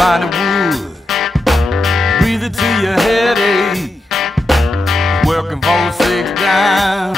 body would. Breathe it to your headache. Working for six down.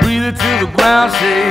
Breathe it to the ground, shake.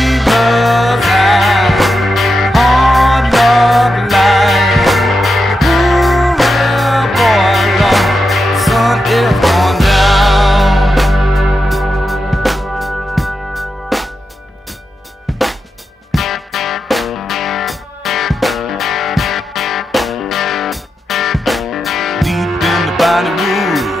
The body.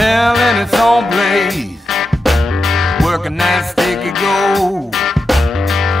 Hell in its own blaze. Working that sticky gold.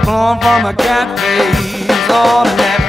Born from a cat face on that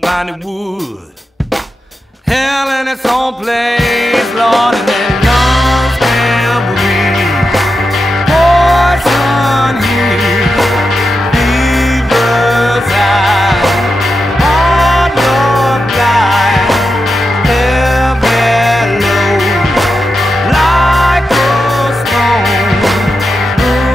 the wood. Hell in its own place, Lord,